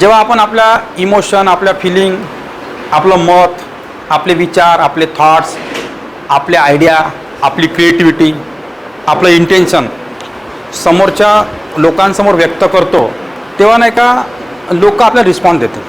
जेव्हा आपण आपल्या इमोशन आपल्या फिलिंग आपलं मत आपले विचार आपले थॉट्स आपले आयडिया आपली क्रिएटिव्हिटी आपलं इंटेन्शन समोरच्या लोकांसमोर व्यक्त करतो तेव्हा नाही का लोक आपल्याला रिस्पॉन्स देते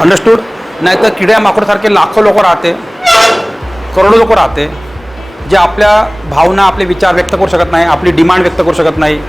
अंडरस्टूड नाही तर किड्या माकडसारखे लाखो लोक राहते करोडो लोक राहते जे आपल्या भावना आपले विचार व्यक्त करू शकत नाही आपली डिमांड व्यक्त करू शकत नाही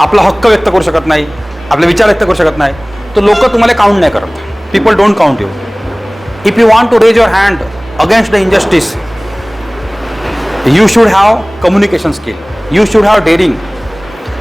आपला हक्क व्यक्त करू शकत नाही. आपले विचार व्यक्त करू शकत नाही. तर लोक तुम्हाला काउंट नाही करत. People don't count you if you want to raise your hand against the injustice you should have communication skill you should have daring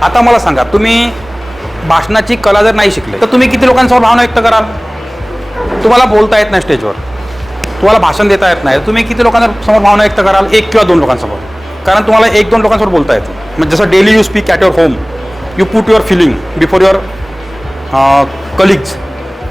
आता मला सांगा तुम्ही भाषणाची कला जर नाही शिकले तर तुम्ही किती लोकांसमोर भावना व्यक्त कराल? तुम्हाला बोलता येत नाही स्टेजवर तुम्हाला भाषण देता येत नाही. तुम्ही किती लोकांसमोर भावना व्यक्त कराल? एक किंवा दोन लोकांसमोर. कारण तुम्हाला एक दोन लोकांसमोर बोलता येतं. म्हणजे जसं daily you speak at your home you put your feeling before your colleagues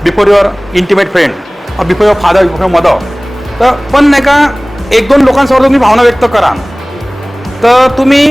before your intimate friend before your father before your mother तर पण नाही का एक दोन लोकांसमोर तुम्ही भावना व्यक्त करा. तर तुम्ही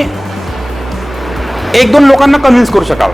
एक दोन लोकांना कन्व्हिन्स करू शकाल.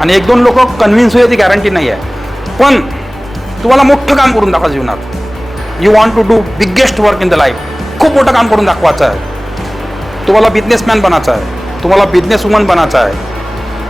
आणि एक दोन लोक कन्व्हिन्स होईल याची गॅरंटी नाही आहे. पण तुम्हाला मोठं काम करून दाखवा जीवनात. You want to do biggest work in the life खूप मोठं काम करून दाखवायचं आहे. तुम्हाला बिझनेसमॅन बनायचं आहे. तुम्हाला बिझनेस वुमन बनायचं आहे.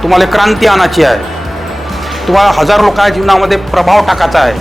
तुम्हाला क्रांती आणायची आहे. तुम्हाला हजार लोकांच्या जीवनामध्ये प्रभाव टाकायचा आहे.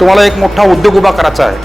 तुम्हाला एक मोठा उद्योग उभा करायचा आहे.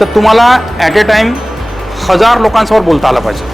तर तुम्हाला ॲट ए टाईम हजार लोकांसमोर बोलता आलं पाहिजे.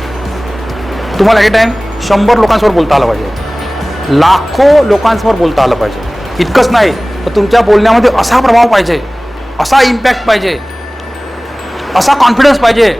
तुम्हाला ॲट ए टाईम शंभर लोकांसमोर बोलता आलं पाहिजे. लाखो लोकांसमोर बोलता आलं पाहिजे. इतकंच नाही तर तुमच्या बोलण्यामध्ये असा प्रभाव पाहिजे असा इम्पॅक्ट पाहिजे असा कॉन्फिडन्स पाहिजे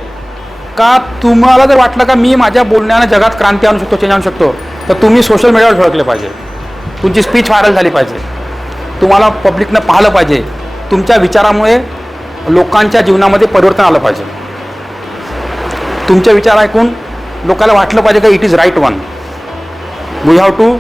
का तुम्हाला जर वाटलं का मी माझ्या बोलण्यानं जगात क्रांती आणू शकतो चेंज आणू शकतो तर तुम्ही सोशल मीडियावर झळकले पाहिजे. तुमची स्पीच व्हायरल झाली पाहिजे. तुम्हाला पब्लिकनं पाहिलं पाहिजे. तुमच्या विचारामुळे लोकांच्या जीवनामध्ये परिवर्तन आलं पाहिजे. तुमचे विचार ऐकून लोकांना वाटलं पाहिजे का it is right one we have to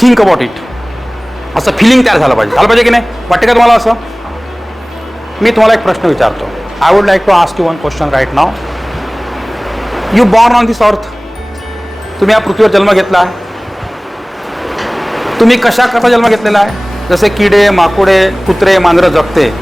think about it असं फिलिंग तयार झालं पाहिजे. झालं पाहिजे की नाही? वाटते का तुम्हाला असं? मी तुम्हाला एक प्रश्न विचारतो. I would like to ask you one question right now you born on this earth तुम्ही या पृथ्वीवर जन्म घेतला आहे. तुम्ही कशा कसा जन्म घेतलेला आहे? जसे किडे माकुडे कुत्रे मांजरं जगते.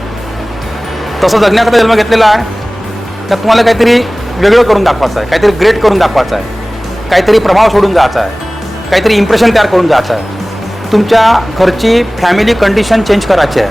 तसं जगण्याकरता जन्म घेतलेला आहे? तर तुम्हाला काहीतरी वेगळं करून दाखवायचं आहे. काहीतरी ग्रेट करून दाखवायचं आहे. काहीतरी प्रभाव सोडून जायचा आहे. काहीतरी इम्प्रेशन तयार करून जायचं आहे. तुमच्या घरची फॅमिली कंडिशन चेंज करायची आहे.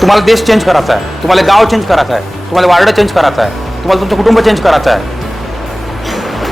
तुम्हाला देश चेंज करायचा आहे. तुम्हाला गाव चेंज करायचं आहे. तुम्हाला वार्ड चेंज करायचं आहे. तुम्हाला तुमचं कुटुंब चेंज करायचं आहे.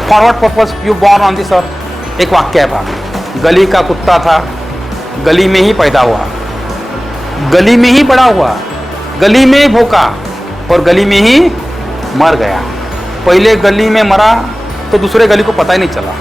For what purpose you born on this earth. एक वाक्य है पहा गली का कुत्ता था गली में ही पैदा हुआ. गली में ही बड़ा हुआ गली में ही भोका और गली में ही मर गया. पहिले गली में मरा तो दुसरे गली को पता ही नहीं चला.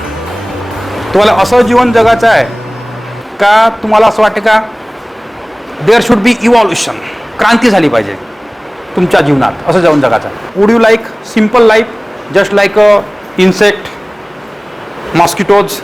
तुम्हाला असं जीवन जगाचं आहे का तुम्हाला असं वाटतं का? देअर शुड बी इव्हॉल्युशन क्रांती झाली पाहिजे तुमच्या जीवनात असं जीवन जगाचं. Would you like simple life just like a insect mosquitoes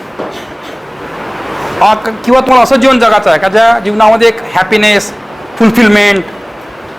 किंवा तुम्हाला असं जीवन जगाचं आहे का ज्या जीवनामध्ये एक happiness fulfilment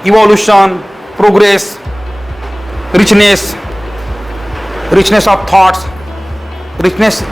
evolution progress richness richness of thoughts richness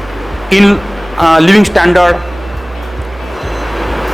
in living standard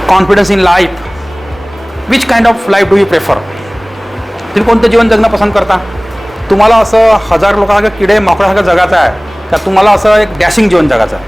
confidence in life which kind of life do you prefer तुम्ही कोणतं जीवन जगणं पसंत करता? तुम्हाला असं हजार लोकांसारखं किडे मोकळ्यासारखं जगायचं आहे का तुम्हाला असं एक डॅशिंग जीवन जगायचं आहे.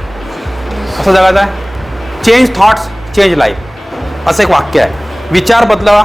असं जगायचं आहे? चेंज थॉट्स चेंज लाईफ असं एक वाक्य आहे. विचार बदला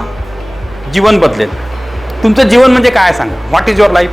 जीवन बदलेल. तुमचं जीवन म्हणजे काय सांगा? व्हॉट इज युअर लाईफ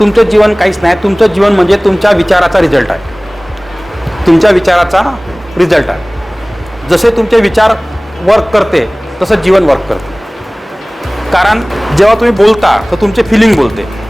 तुमचं जीवन काहीच नाही. तुमचं जीवन म्हणजे तुमच्या विचाराचा रिझल्ट आहे. तुमच्या विचाराचा रिझल्ट आहे. जसे तुमचे विचार वर्क करते तसं जीवन वर्क करते. कारण जेव्हा तुम्ही बोलता तर तुमचे फिलिंग बोलते.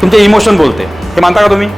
तुमचे इमोशन बोलते. हे मानता का तुम्ही?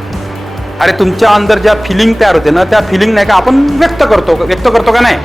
अरे तुमच्या अंदर ज्या फिलिंग तयार होते ना त्या फिलिंग नाही का आपण व्यक्त करतो. व्यक्त करतो का नाही?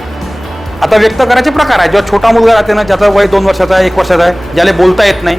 आता व्यक्त करायचे प्रकार आहे जेव्हा छोटा मुलगा राहते ना ज्याचा वय दोन वर्षाचा आहे एक वर्षाचा आहे ज्याला बोलता येत नाही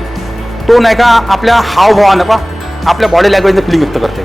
तो नाही का आपल्या हावभावानं पा आपल्या बॉडी लँग्वेजने फिलिंग व्यक्त करते.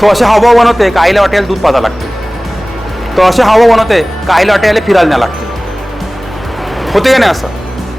तो असे हावभाव बनवते का आईला वाटायला दूध पाजा लागते. तो असे हावभाव बनवते का आईला वाटायला फिरायला नाही लागते. होते का नाही असं?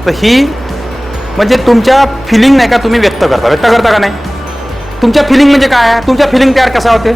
तर ही म्हणजे तुमच्या फिलिंग नाही का तुम्ही व्यक्त करता. व्यक्त करता का नाही? तुमच्या फिलिंग म्हणजे काय? आहे तुमच्या फिलिंग तयार कसा होते?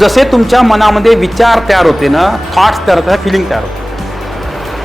जसे तुमच्या मनामध्ये विचार तयार होते ना थॉट्स तयार होतात फिलिंग तयार होते.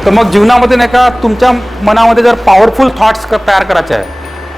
तर मग जीवनामध्ये नाही का तुमच्या मनामध्ये जर पॉवरफुल थॉट्स क तयार करायचे आहे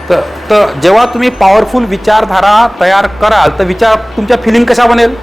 तर तर जेव्हा तुम्ही पॉवरफुल विचारधारा तयार कराल तर विचार तुमच्या फिलिंग कशा बनेल?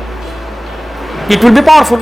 इट विल बी पॉवरफुल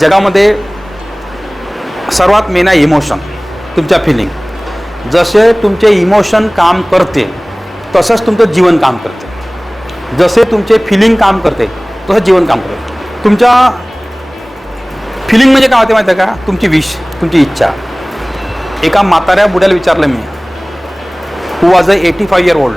जगामध्ये सर्वात मेन आहे इमोशन तुमच्या फिलिंग जसे तुमचे इमोशन काम करते तसंच तुमचं जीवन काम करते. जसे तुमचे फिलिंग काम करते तसं जीवन काम करते. तुमच्या फिलिंग म्हणजे काय होते माहिती आहे का? तुमची विश तुमची इच्छा. एका म्हाताऱ्या बुड्याला विचारलं मी who was a eighty five year old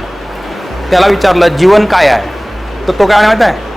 त्याला विचारलं जीवन काय आहे? तर तो काय माहिती आहे?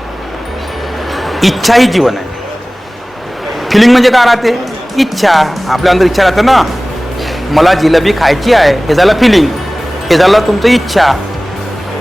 इच्छा ही जीवन आहे. फिलिंग म्हणजे काय राहते? इच्छा. आपल्या अंदर इच्छा राहते ना. मला जिलेबी खायची आहे. हे झालं फिलिंग हे झालं तुमचं इच्छा.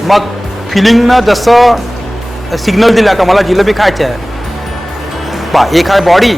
मग फिलिंगनं जसं सिग्नल दिला का मला जिलेबी खायची आहे पा एक आहे बॉडी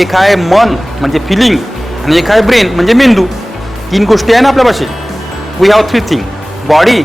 एक आहे मन म्हणजे फिलिंग आणि एक आहे ब्रेन म्हणजे मेंदू. तीन गोष्टी आहे ना आपल्या भाषेत we have three thing body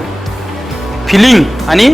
feeling आणि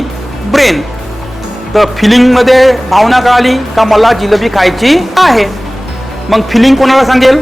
ब्रेन तर फिलिंगमध्ये भावना का आली का मला जिलेबी खायची आहे. मग फिलिंग कोणाला सांगेल?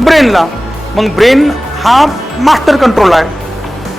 ब्रेनला मग ब्रेन हा मास्टर कंट्रोल आहे.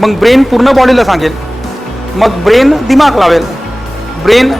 मग ब्रेन पूर्ण बॉडीला सांगेल. मग ब्रेन दिमाग लावेल. ब्रेन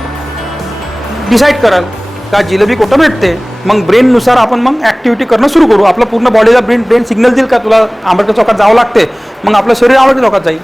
डिसाईड कराल का जिलेबी कुठं भेटते. मग ब्रेननुसार आपण मग ॲक्टिव्हिटी करणं सुरू करू. आपलं पूर्ण बॉडीला ब्रेन ब्रेन सिग्नल देईल का तुला? आंबेडकर चौकात जावं लागते. मग आपलं शरीर आंबेडकर चौकात जाईल.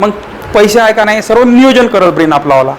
मग पैसे आहे का नाही? सर्व नियोजन करेल ब्रेन आपलावाला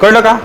कळलं का?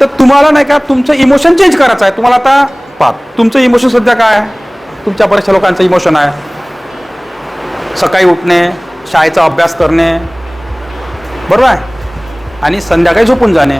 तर तुम्हाला नाही का तुमचं इमोशन चेंज करायचं आहे. तुम्हाला आता पा तुमचं इमोशन सध्या काय आहे? तुमच्या बऱ्याचशा लोकांचं इमोशन आहे. सकाळी उठणे शाळेचा अभ्यास करणे. बरोबर आहे? आणि संध्याकाळी झोपून जाणे.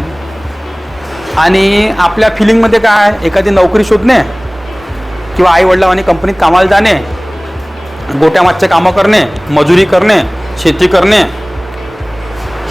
आणि आपल्या फिलिंगमध्ये काय? आहे एखादी नोकरी शोधणे किंवा आई वडिलांनी कंपनीत कामाला जाणे गोट्यामागचे कामं करणे मजुरी करणे शेती करणे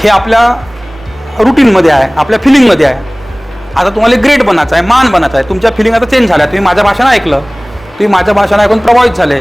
हे आपल्या रुटीनमध्ये आहे आपल्या फिलिंगमध्ये आहे. आता तुम्हाला ग्रेट बनायचं आहे मान बनायचा आहे. तुमच्या फिलिंग आता चेंज झाल्या. तुम्ही माझ्या भाषण ऐकलं. तुम्ही माझ्या भाषण ऐकून प्रभावित झाले.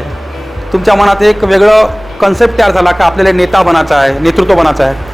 तुमच्या मनात एक वेगळं कन्सेप्ट तयार झाला का आपल्याला नेता बनायचा आहे नेतृत्व बनायचं आहे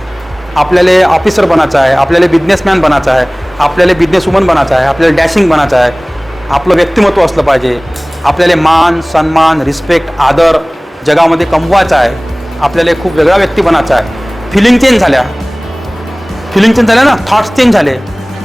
आपल्याला ऑफिसर बनायचं आहे आपल्याला बिझनेसमॅन बनायचं आहे आपल्याला बिझनेस वुमन बनायचं आहे आपल्याला डॅशिंग बनायचं आहे. आपलं व्यक्तिमत्व असलं पाहिजे. आपल्याला मान सन्मान रिस्पेक्ट आदर जगामध्ये कमवायचा आहे. आपल्याला खूप वेगळा व्यक्ती बनायचा आहे. फिलिंग चेंज झाल्या. फिलिंग चेंज झाल्या ना? थॉट्स चेंज झाले.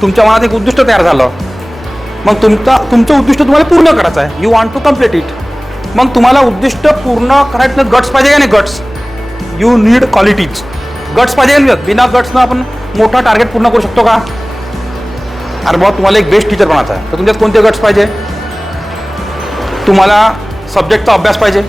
तुमच्या मनात एक उद्दिष्ट तयार झालं. मग तुमचा तुमचं उद्दिष्ट तुम्हाला पूर्ण करायचं आहे. You want to complete it मग तुम्हाला उद्दिष्ट पूर्ण करायचं गट्स पाहिजे का नाही? Guts you need qualities guts पाहिजे का बिना गट्सनं आपण मोठा टार्गेट पूर्ण करू शकतो का? अरे बाबा तुम्हाला एक बेस्ट टीचर बनायचा आहे. तर तुमच्यात कोणते गट्स पाहिजे? तुम्हाला सब्जेक्टचा अभ्यास पाहिजे.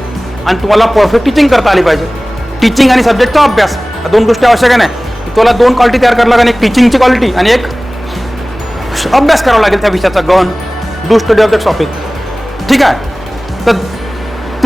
आणि तुम्हाला परफेक्ट टीचिंग करता आली पाहिजे. टीचिंग आणि सब्जेक्टचा अभ्यास. या दोन गोष्टी आवश्यक आहे नाही? तुला दोन क्वालिटी तयार करावं लागेल. एक टीचिंगची क्वालिटी आणि एक अभ्यास करावा लागेल त्या विषयाचा गहन do study of the topic ठीक आहे? तर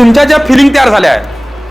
तुमच्या ज्या फिलिंग तयार झाल्या आहेत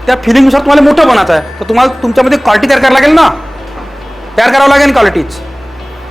त्या फिलिंगनुसार तुम्हाला मोठं बनायचं आहे. तर तुम्हाला तुमच्यामध्ये क्वालिटी तयार करावं लागेल ना? तयार करावं लागेल क्वालिटीज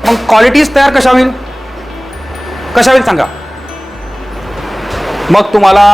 मग क्वालिटीज तयार कशा होईल? कशा होईल सांगा. मग तुम्हाला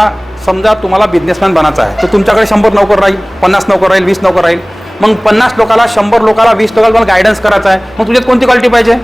समजा तुम्हाला बिझनेसमॅन बनायचा आहे तर तुमच्याकडे शंभर नोकर राहील पन्नास नोकर राहील वीस नोकर राहील. मग पन्नास लोकाला शंभर लोकाला वीस लोकाला तुम्हाला गायडन्स करायचा आहे. मग तुझ्यात कोणती क्वालिटी पाहिजे?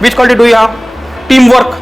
Which quality do you teamwork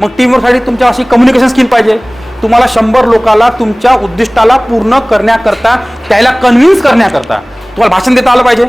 मग टीमवर्कसाठी तुमच्या अशी कम्युनिकेशन स्किल पाहिजे. तुम्हाला शंभर लोकाला तुमच्या उद्दिष्टाला पूर्ण करण्याकरता त्याला कन्व्हिन्स करण्याकरता तुम्हाला भाषण देता आलं पाहिजे.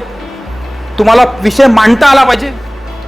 तुम्हाला विषय मांडता आला पाहिजे.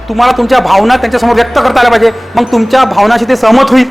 तुम्हाला तुमच्या भावना त्यांच्यासमोर व्यक्त करता आल्या पाहिजे. मग तुमच्या भावनाशी ते सहमत होईल.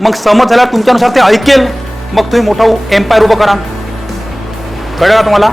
मग सहमत झाल्यावर तुमच्यानुसार ते ऐकेल. मग तुम्ही मोठा एम्पायर उभं करा कळलं का तुम्हाला?